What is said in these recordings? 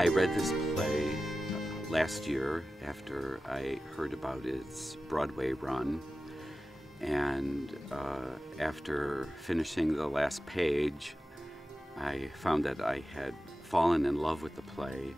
I read this play last year after I heard about its Broadway run. And uh, after finishing the last page, I found that I had fallen in love with the play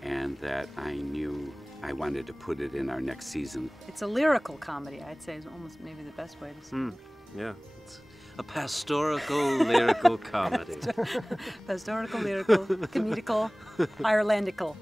and that I knew I wanted to put it in our next season. It's a lyrical comedy, I'd say, is almost maybe the best way to say Mm, yeah, it's a pastoral lyrical comedy. Pastoral, lyrical, comedical, Irelandical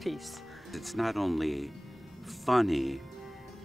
piece. It's not only funny,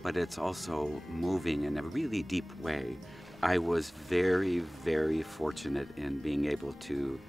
but it's also moving in a really deep way. I was very, very fortunate in being able to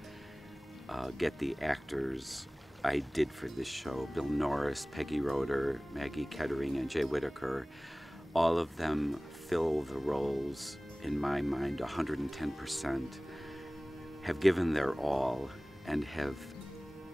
uh, get the actors I did for this show Bill Norris, Peggy Roeder, Maggie Kettering, and Jay Whitaker. All of them fill the roles, in my mind, 110%, have given their all, and have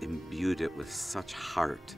imbued it with such heart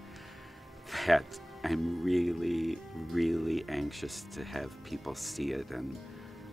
that I'm really, really anxious to have people see it and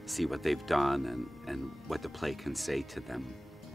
see what they've done and, and what the play can say to them.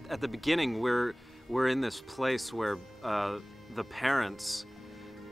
At the beginning, we're we're in this place where uh, the parents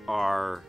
are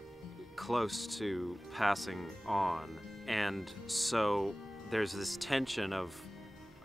close to passing on, and so there's this tension of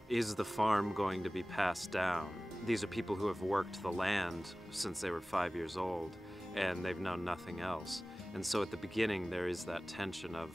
is the farm going to be passed down? These are people who have worked the land since they were five years old, and they've known nothing else. And so at the beginning, there is that tension of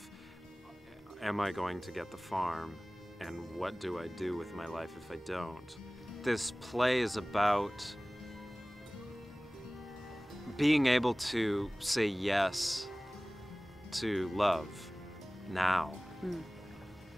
am I going to get the farm? And what do I do with my life if I don't? This play is about being able to say yes to love now. Mm.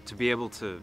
To be able to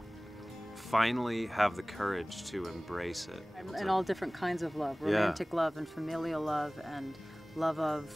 finally have the courage to embrace it. And, and all different kinds of love Yeah. romantic love and familial love and love of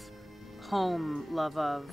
home, love of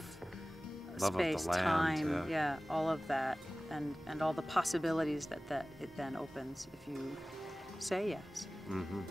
Love of the space, land, time, yeah. all of that. And, and all the possibilities that, that it then opens if you say yes. hmm